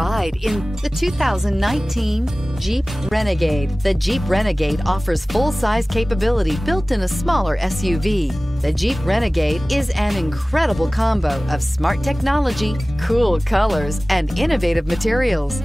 Ride in the 2019 Jeep Renegade. The Jeep Renegade offers full-size capability built in a smaller SUV. The Jeep Renegade is an incredible combo of smart technology, cool colors, and innovative materials.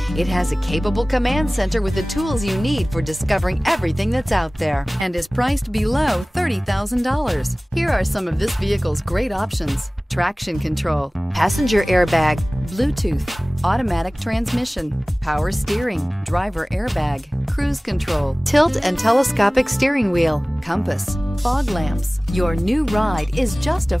It has a capable command center with the tools you need for discovering everything that's out there and is priced below $30,000. Here are some of this vehicle's great options. Traction control, passenger airbag, Bluetooth, automatic transmission, power steering, driver airbag, cruise control, tilt and telescopic steering wheel, compass, fog lamps. Your new ride is just a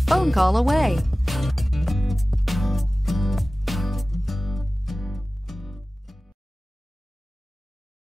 phone call away.